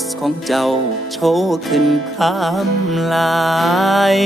สของเจ้าโชว์ขึ้นพรามลาย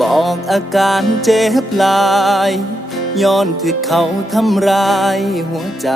บอกอาการเจ็บลาย ย้อนที่เขาทำร้ายหัวใจ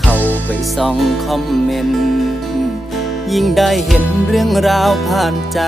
เข้าไปส่องคอมเมนต์ ยิ่งได้เห็นเรื่องราวผ่านใจ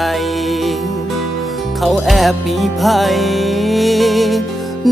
เขาแอบมีภัย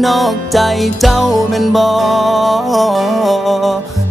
นอกใจเจ้าแม่นบอก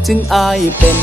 จึงอายเป็น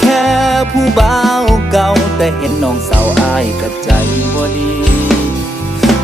แค่ผู้บ่าวเก่า แต่เห็นน้องสาวอายกระใจบ่ดี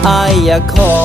อายอยากขอ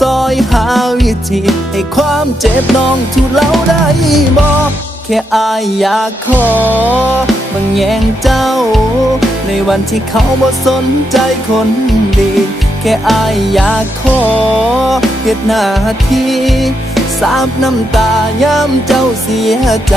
ซอยหาวิธีให้ความเจ็บน้องทุเลาได้บอกแค่อายอยากขอบังแยงเจ้า ในวันที่เขาบ่สนใจคนดี แค่อายอยากขอเหตุหน้าที่ สาบน้ำตายามเจ้าเสียใจ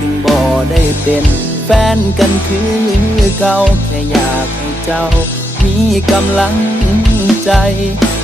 ถึงบ่ได้เป็นแฟนกันคือเก่าแค่อยากให้เจ้า มีกำลังใจ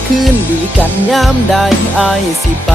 คืนดีกันยามใดอายสิไป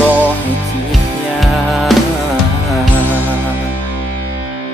บ่ให้คิดยาก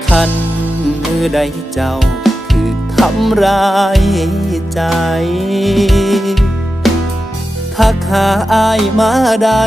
คันมือใดเจ้า คือทำร้ายใจ ทักหาอายมาได้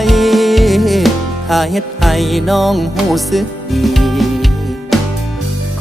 ถ้าเฮ็ดให้น้องหูสึกดี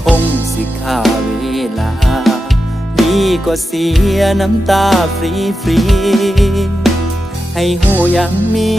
คงสิค่าเวลา ดีกว่าเสียน้ำตาฟรีฟรีๆให้หูยังมี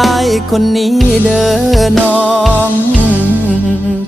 อายคนนี้เด้อน้อง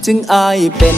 จึงอายเป็น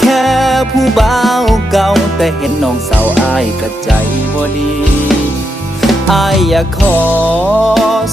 แค่ผู้บ่าวเก่า แต่เห็นน้องสาวอายกระใจบ่ดี อายอยากขอ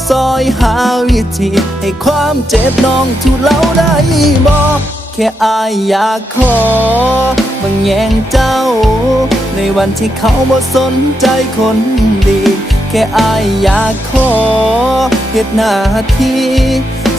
ซอยหาวิธี ให้ความเจ็บน้องทุเลาได้บอกแค่อายอยากขอบังแยงเจ้า ในวันที่เขาบ่สนใจคนดี แค่อายอยากขอเหตุหน้าที่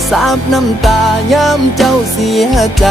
สาบน้ำตายามเจ้าเสียใจ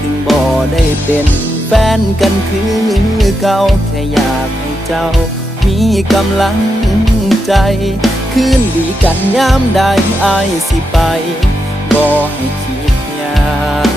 ถึงบ่ได้เป็นแฟนกันคือเก่าแค่อยากให้เจ้ามีกำลัง ใจ คืนดีกันยามใดอายสิไป บ่ให้คิดยา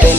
เป็น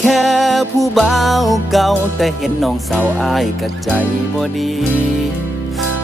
แค่ผู้บ่าวเก่าแต่เห็นน้องสาวอายกระใจบ่ดี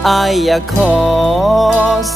อายอยากขอ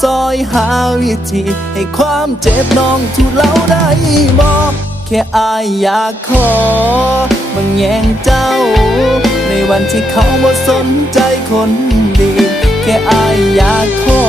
ซอยหาวิธีให้ความเจ็บน้องทุเลาได้บอแค่อายอยากขอบังแยงเจ้า ในวันที่เขาบ่สนใจคนดี แค่อายอยากขอ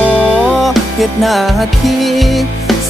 เหตุหน้าที่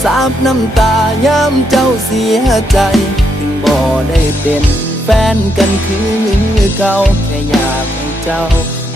สาบน้ำตายามเจ้าเสียใจ ถึงบ่ได้เป็นแฟนกันคือเก่าแค่อยากให้เจ้า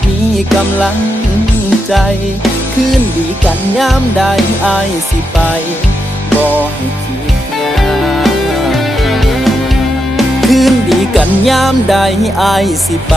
มีกำลังใจคืนดีกันยามใดอายสิไปบ่ให้คิดยากคืนดีกันยามใดอายสิไป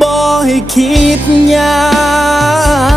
บ่ให้คิดยาก